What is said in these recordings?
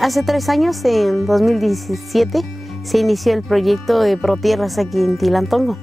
Hace tres años, en 2017, se inició el proyecto de ProTierras aquí en Tilantongo.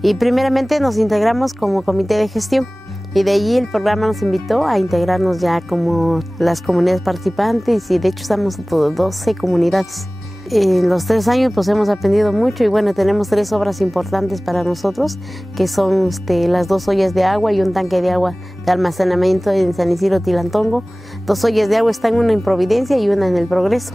Y primeramente nos integramos como comité de gestión. Y de allí el programa nos invitó a integrarnos ya como las comunidades participantes y de hecho estamos 12 comunidades. En los tres años pues hemos aprendido mucho y bueno, tenemos tres obras importantes para nosotros, que son este, las dos ollas de agua y un tanque de agua de almacenamiento en San Isidro Tilantongo. Dos ollas de agua están una en Providencia y una en El Progreso.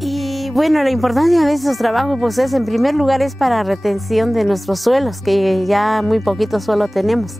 Y bueno, la importancia de esos trabajos pues es en primer lugar es para retención de nuestros suelos, que ya muy poquito suelo tenemos.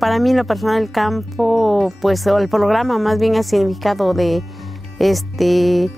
Para mí, lo personal, el campo, pues, o el programa más bien ha significado de, este,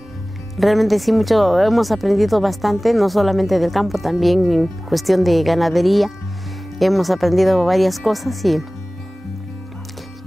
realmente sí, mucho, hemos aprendido bastante, no solamente del campo, también en cuestión de ganadería. Hemos aprendido varias cosas y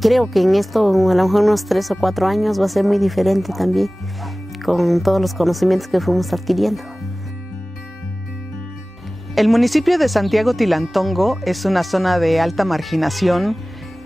creo que en esto, a lo mejor unos tres o cuatro años, va a ser muy diferente también con todos los conocimientos que fuimos adquiriendo. El municipio de Santiago Tilantongo es una zona de alta marginación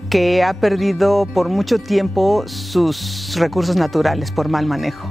que ha perdido por mucho tiempo sus recursos naturales por mal manejo.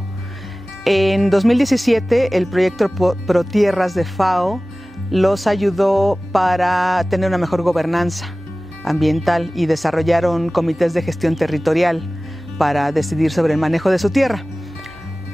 En 2017 el proyecto ProTierras de FAO los ayudó para tener una mejor gobernanza ambiental y desarrollaron comités de gestión territorial para decidir sobre el manejo de su tierra.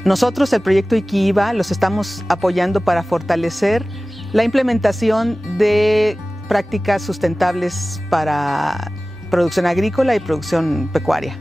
Nosotros, el proyecto Iquiva, los estamos apoyando para fortalecer la implementación de prácticas sustentables para producción agrícola y producción pecuaria.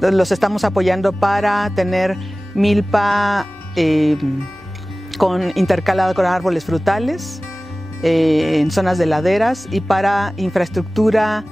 Los estamos apoyando para tener milpa eh, con, intercalada con árboles frutales eh, en zonas de laderas y para infraestructura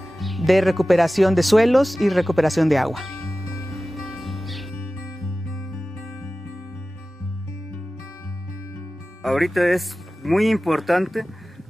de recuperación de suelos y recuperación de agua. Ahorita es muy importante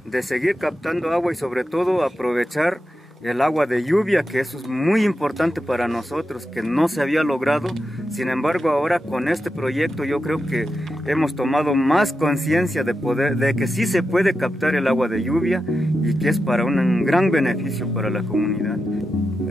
de seguir captando agua y sobre todo aprovechar el agua de lluvia, que eso es muy importante para nosotros, que no se había logrado. Sin embargo, ahora con este proyecto yo creo que hemos tomado más conciencia de, poder, de que sí se puede captar el agua de lluvia y que es para un gran beneficio para la comunidad.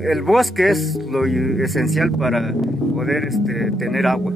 El bosque es lo esencial para poder este, tener agua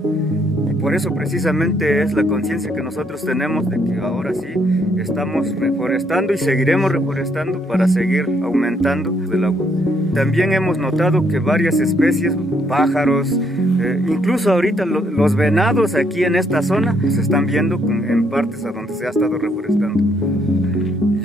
por eso precisamente es la conciencia que nosotros tenemos de que ahora sí estamos reforestando y seguiremos reforestando para seguir aumentando el agua. También hemos notado que varias especies, pájaros, eh, incluso ahorita los venados aquí en esta zona se están viendo en partes a donde se ha estado reforestando.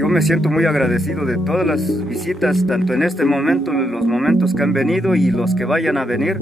Yo me siento muy agradecido de todas las visitas, tanto en este momento, los momentos que han venido y los que vayan a venir,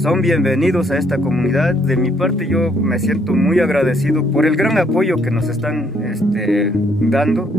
son bienvenidos a esta comunidad. De mi parte yo me siento muy agradecido por el gran apoyo que nos están este, dando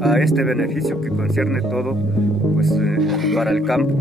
a, este beneficio que concierne todo pues, eh, para el campo.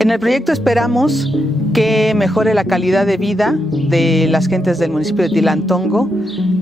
En el proyecto esperamos que mejore la calidad de vida de las gentes del municipio de Tilantongo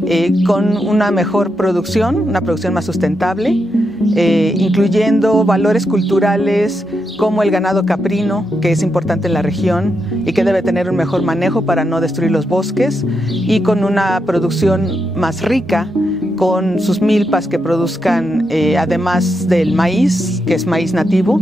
eh, con una mejor producción, una producción más sustentable, eh, incluyendo valores culturales como el ganado caprino, que es importante en la región y que debe tener un mejor manejo para no destruir los bosques, y con una producción más rica, con sus milpas que produzcan, eh, además del maíz, que es maíz nativo,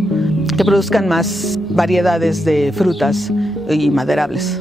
que produzcan más variedades de frutas y maderables.